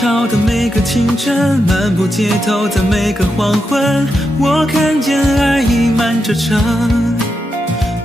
的每个清晨，漫步街头，在每个黄昏，我看见爱溢满这城。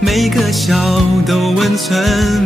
每个笑都温存，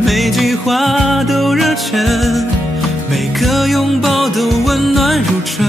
每句话都热忱，每个拥抱都温暖如春。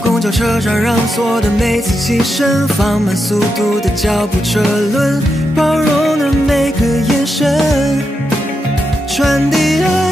公交车上让座的每次起身，放慢速度的脚步车轮，包容的每个眼神，传递爱，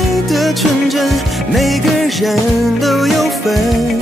人都有份，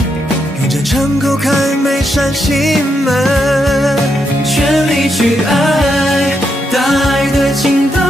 用真诚叩开每扇心门，全力去爱，大爱的倾倒，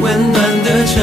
温暖的城，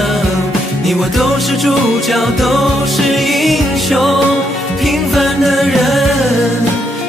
你我都是主角，都是英雄，平凡的人，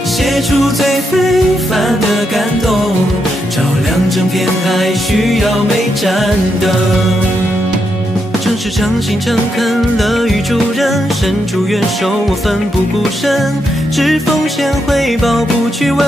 写出最非凡的感动，照亮整片海，需要每盏灯。是、诚心、诚恳，乐于助人，伸出援手，我奋不顾身，只奉献回报不去问，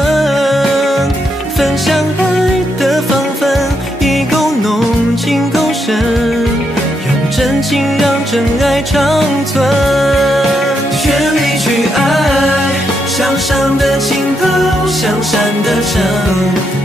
分享爱的方分，以够浓情够深，用真情让真爱长存，全力去爱，向上的倾倒，向善的诚，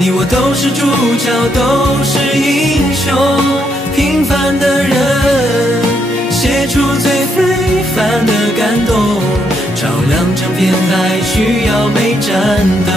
你我都是主角，都是英雄。平凡的人，亮整片海，需要每盏灯。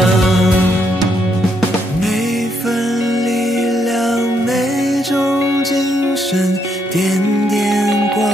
每份力量，每种精神，点点光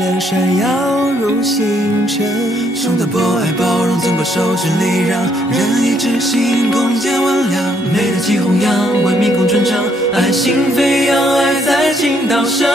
亮闪耀如星辰。兄的。博爱包容，怎把手全力让仁义之心，共建万良。美的。起弘扬，文明共传承，爱心飞扬，爱在倾倒盛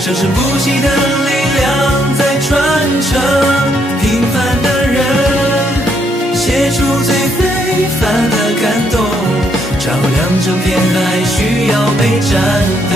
生生不息的力量在传承，平凡的人，写出最非凡的感动，照亮整片海，需要每盏灯，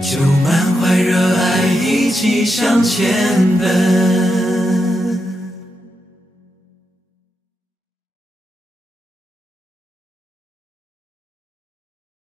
就满怀热爱，一起向前奔。